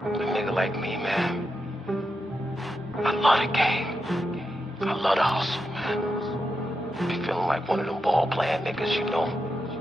A nigga like me, man. I love the game. I love the hustle, man. Be feeling like one of them ball playing niggas, you know?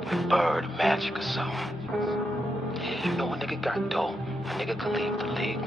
Like Bird, Magic, or something. Yeah, you know a nigga got dough. A nigga can leave the league.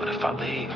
But if I leave,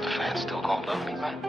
the fans still gonna love me, man.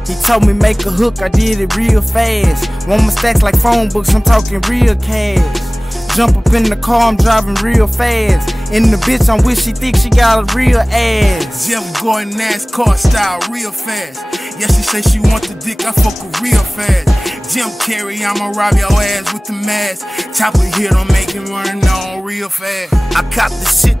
He told me make a hook, I did it real fast. Want my stacks like phone books, I'm talking real cash. Jump up in the car, I'm driving real fast. In the bitch, I'm she think she got a real ass. Jeff Gordon NASCAR style, real fast. Yeah, she say she want the dick, I fuck her real fast. Jim Carrey, I'ma rob your ass with the mask. Chopper here, don't make him run on real fast. I cop the shit,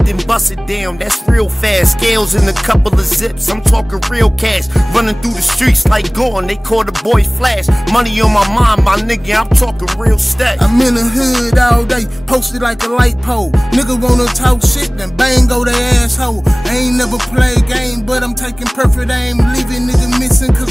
then bust it down, that's real fast. Scales in a couple of zips, I'm talking real cash. Running through the streets like gone, they call the boy Flash. Money on my mind, my nigga, I'm talking real stack. I'm in the hood all day, posted like a light pole. Nigga wanna talk shit, then bang go the asshole. I ain't never played game, but I'm taking perfect aim. Leaving nigga missing, cause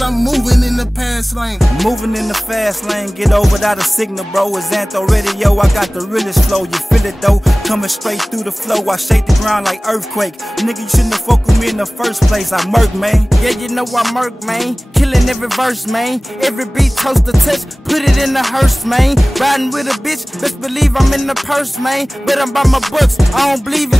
I'm moving in the past lane. Moving in the fast lane, get over that a signal, bro. It's Antho Radio, I got the realest flow. You feel it though? Coming straight through the flow, I shake the ground like earthquake. Nigga, you shouldn't have fucked with me in the first place. I murk, man. Yeah, you know I murk, man. Killing every verse, man. Every beat toast the touch, put it in the hearse, man. Riding with a bitch, best believe I'm in the purse, man. But I'm by my books, I don't believe in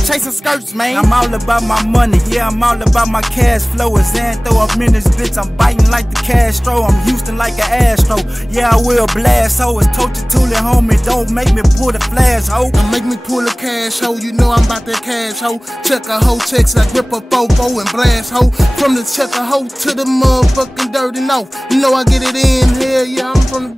chasing skirts, man. I'm all about my money, yeah, I'm all about my cash flow. It's Antho up in this bitch, I'm biting like the Castro. I'm Houston like an Astro. Yeah, I will blast, ho. It's Tocha Toolie, homie. Don't make me pull the flash, ho. Don't make me pull a cash hoe, you know I'm about that cash hoe. Check a hoe checks like rip a fofo and blast hoe. From the check a hoe to the motherfucking dirty north. You know I get it in here, yeah, I'm from the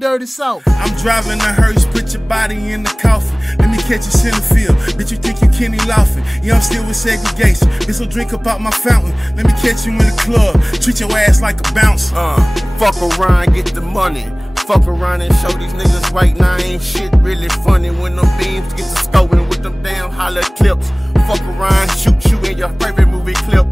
dirty south. I'm driving the hearse, put your body in the coffin. Let me catch you in the field. Bitch, you think you Kenny Loughnane? Yeah, I'm still with segregation. Bitch, so drink up out my fountain. Let me catch you in the club. Treat your ass like a bouncer. Uh, fuck around, get the money. Fuck around and show these niggas right now ain't shit really funny when them beams get to scoping with them damn holler clips. Fuck around, shoot you in your favorite movie clip.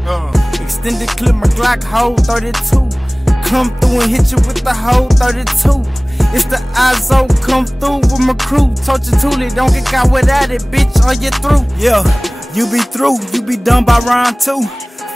Uh. Extended clip, my Glock hold 32. Come through and hit you with the whole 32. It's the ISO, come through with my crew. Tocha Toolie, don't get caught without it, bitch, or you through. Yeah, you be through, you be done by round two.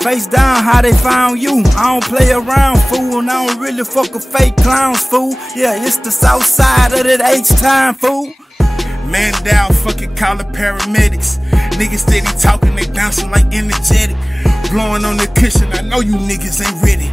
Face down, how they found you. I don't play around, fool, and I don't really fuck with fake clowns, fool. Yeah, it's the south side of that H time, fool. Man down, fucking call the paramedics. Niggas steady talking, they bouncing like energetic. Blowing on the cushion, I know you niggas ain't ready.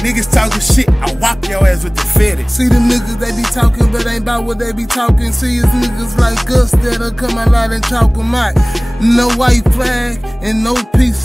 Niggas talking shit, I whop your ass with the fetty. See them niggas, they be talking, but ain't about what they be talking. See it's niggas like us that'll come out and talk them out. No white flag and no peace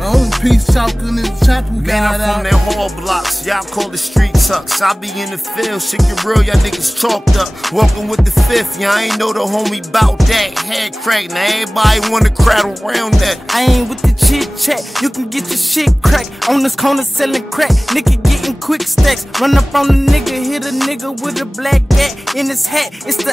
talk. The only peace talking is chopper Man, got I'm from out. them hall blocks, y'all call the street tucks. I be in the field, shit get real, y'all niggas chalked up. Walking with the fifth, y'all ain't know the homie bout that. Head crack, now everybody wanna crowd around that. I ain't with the chit chat. You can get your shit cracked on this corner selling crack. Nigga getting quick stacks. Run up on the nigga, hit a nigga with a black cat in his hat. It's the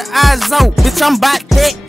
Izo, bitch. I'm bout that.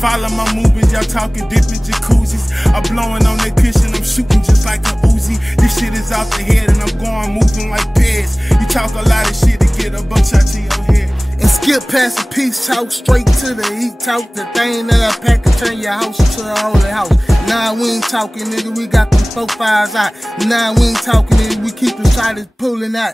Follow my movements, y'all talking dipping jacuzzis. I'm blowing on that cushion, I'm shooting just like a Uzi. This shit is out the head and I'm going moving like Pez. You talk a lot of shit to get a bunch out to your head. And skip past the peace talk, straight to the heat talk. The thing that I pack and turn your house to a holy house. Nah, we ain't talking, nigga, we got them four fires out. Nah, we ain't talking, nigga, we keep the shotters pulling out.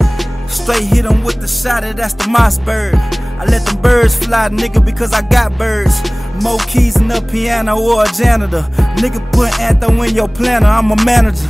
Straight hit him with the shotter, that's the Mossberg. I let them birds fly, nigga, because I got birds. More keys than a piano or a janitor. Nigga, put Antho in your planner, I'm a manager.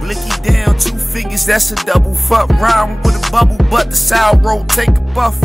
Blicky down, two figures, that's a double. Fuck Rhyme with a bubble, but the sour roll take a buff.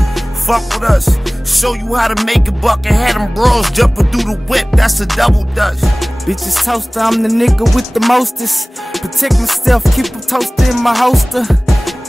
Fuck with us, show you how to make a buck and had them bros jumping through the whip, that's a double dutch. Bitches toaster, I'm the nigga with the mostest. Protect myself, keep them toasted in my holster.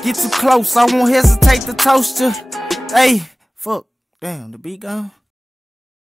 Get too close, I won't hesitate to toast you. Hey, fuck, damn, the beat gone.